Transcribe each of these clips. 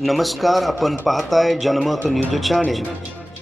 नमस्कार आपण पाहताय जनमत न्यूज चॅनेल.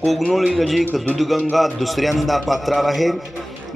कोगनोळी नजीक दुधगंगा दुसऱ्यांदा पात्राबाहेर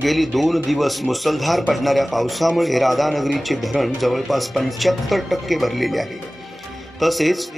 गेली दोन दिवस मुसळधार पडणाऱ्या पावसामुळे राधानगरीचे धरण जवळपास पंच्याहत्तर टक्के भरलेले आहे. तसेच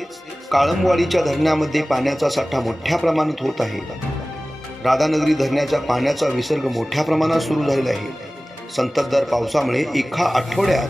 काळंबवाडीच्या धरणामध्ये पाण्याचा साठा मोठ्या प्रमाणात होत आहे. राधानगरी धरणाच्या पाण्याचा विसर्ग मोठ्या प्रमाणात सुरू झालेला आहे. संततधार पावसामुळे एका आठवड्यात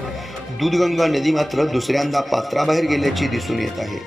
दूधगंगा नदी मात्र दुसऱ्यांदा पात्राबाहेर गेल्याची दिसून येत आहे.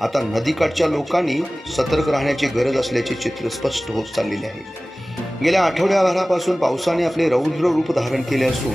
आता नदीकाठच्या लोकांनी सतर्क राहण्याची गरज असल्याचे चित्र स्पष्ट होत चाललेले आहे. गेल्या आठवड्याभरापासून पावसाने आपले रौद्र रूप धारण केले असून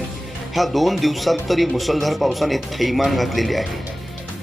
ह्या दोन दिवसात तरी मुसळधार पावसाने थैमान घातलेले आहे.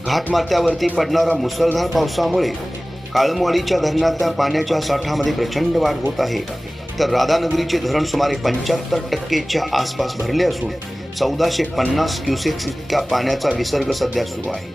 घाटमाथ्यावरती पडणारा मुसळधार पावसामुळे काळमवाडीच्या धरणातल्या पाण्याच्या साठामध्ये प्रचंड वाढ होत आहे. तर राधानगरीचे धरण सुमारे पंच्याहत्तर टक्केच्या आसपास भरले असून चौदाशे पन्नास क्युसेक्स इतक्या पाण्याचा विसर्ग सध्या सुरू आहे.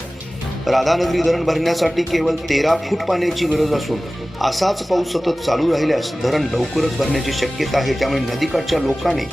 राधानगरी धरण भरण्यासाठी केवळ तेरा फूट पाण्याची गरज असून असाच पाऊस सतत चालू राहिल्यास धरण लवकरच भरण्याची शक्यता आहे. त्यामुळे नदीकाठच्या लोकांनी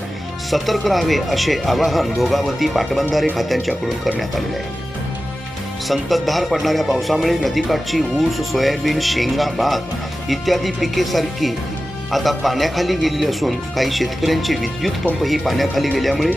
सतर्क राहावे असे आवाहन भोगावती पाटबंधारे खात्यांच्याकडून करण्यात आलेले आहे. संततधार पडणाऱ्या पावसामुळे नदीकाठची ऊस सोयाबीन शेंगा भात इत्यादी पिके सारखी आता पाण्याखाली गेलेली असून काही शेतकऱ्यांचे विद्युत पंपही पाण्याखाली गेल्यामुळे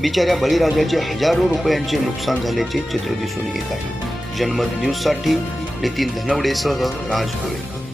बिचाऱ्या बळीराजाचे हजारो रुपयांचे नुकसान झाल्याचे चित्र दिसून येत आहे. जनमत न्यूजसाठी नितीन धनवडेसह राज गोळे